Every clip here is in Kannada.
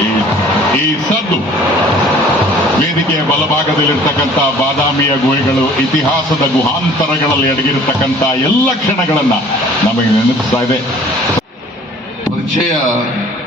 ಈ- ಸದ್ದು ವೇದಿಕೆಯ ಬಲಭಾಗದಲ್ಲಿರ್ತಕ್ಕಂಥ ಬಾದಾಮಿಯ ಗುಹೆಗಳು, ಇತಿಹಾಸದ ಗುಹಾಂತರಗಳಲ್ಲಿ ಅಡಗಿರತಕ್ಕಂಥ ಎಲ್ಲ ಕ್ಷಣಗಳನ್ನ ನಮಗೆ ನೆನಪಿಸ್ತಾ ಇದೆ. ಪರಿಚಯ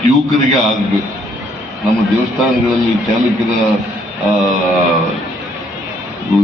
ಯುವಕರಿಗೆ ಆಗಬೇಕು. ನಮ್ಮ ದೇವಸ್ಥಾನಗಳಲ್ಲಿ ಚಾಲುಕ್ಯರ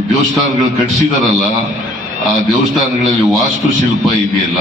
ದೇವಸ್ಥಾನಗಳು ಕಟ್ಟಿಸಿದಾರಲ್ಲ ಆ ದೇವಸ್ಥಾನಗಳಲ್ಲಿ ವಾಸ್ತುಶಿಲ್ಪ ಇದೆಯಲ್ಲ?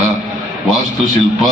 ವಾಸ್ತುಶಿಲ್ಪ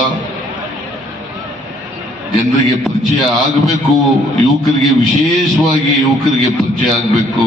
ಜನರಿಗೆ ಪರಿಚಯ ಆಗಬೇಕು, ಯುವಕರಿಗೆ ವಿಶೇಷವಾಗಿ ಯುವಕರಿಗೆ ಪರಿಚಯ ಆಗಬೇಕು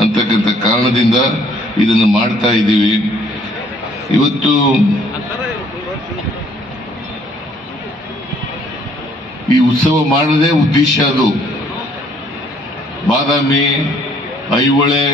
ಅಂತಕ್ಕಂಥ ಕಾರಣದಿಂದ ಇದನ್ನು ಮಾಡ್ತಾ ಇದ್ದೀವಿ. ಇವತ್ತು ಈ ಉತ್ಸವ ಮಾಡದೇ ಉದ್ದೇಶ ಅದು. ಬಾದಾಮಿ, ಐಹೊಳೆ,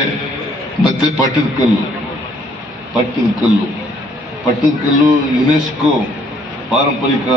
ಮತ್ತೆ ಪಟ್ಟದಕಲ್ಲು ಪಟ್ಟದಕಲ್ಲು. ಪಟ್ಟದಕಲ್ಲು ಯುನೆಸ್ಕೋ ಪಾರಂಪರಿಕ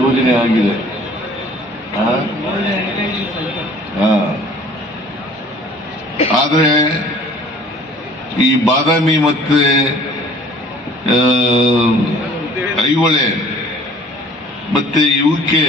ಯೋಜನೆ ಆಗಿದೆ. ಆದರೆ ಈ ಬಾದಾಮಿ ಮತ್ತೆ ಐಹೊಳೆ ಮತ್ತೆ ಇವಕ್ಕೆ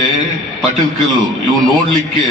ಪಟದಕಲ್ಲು ಇವು ನೋಡ್ಲಿಕ್ಕೆ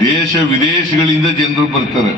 ದೇಶ ವಿದೇಶಗಳಿಂದ ಜನರು ಬರ್ತಾರೆ.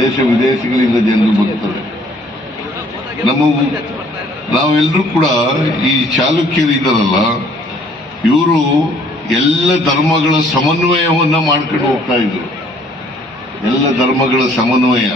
ದೇಶ ವಿದೇಶಗಳಿಂದ ಜನರು ಬರ್ತಾರೆ. ನಮ್ಮ ನಾವೆಲ್ಲರೂ ಕೂಡ ಈ ಚಾಲುಕ್ಯರು ಇದ್ದಾರಲ್ಲ, ಇವರು ಎಲ್ಲ ಧರ್ಮಗಳ ಸಮನ್ವಯವನ್ನ ಮಾಡ್ಕೊಂಡು ಹೋಗ್ತಾ ಇದ್ರು. ಎಲ್ಲ ಧರ್ಮಗಳ ಸಮನ್ವಯ,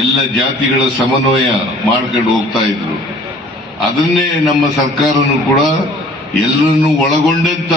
ಎಲ್ಲ ಜಾತಿಗಳ ಸಮನ್ವಯ ಮಾಡ್ಕೊಂಡು ಹೋಗ್ತಾ ಇದ್ರು. ಅದನ್ನೇ ನಮ್ಮ ಸರ್ಕಾರನು ಕೂಡ ಎಲ್ಲರನ್ನು ಒಳಗೊಂಡಂತ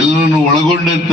ಎಲ್ಲರನ್ನು ಒಳಗೊಂಡಂತ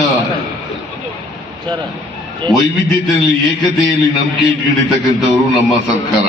ವೈವಿಧ್ಯತೆಯಲ್ಲಿ, ಏಕತೆಯಲ್ಲಿ ನಂಬಿಕೆ ಇಟ್ಕೊಂಡಿರ್ತಕ್ಕಂಥವರು ನಮ್ಮ ಸರ್ಕಾರ.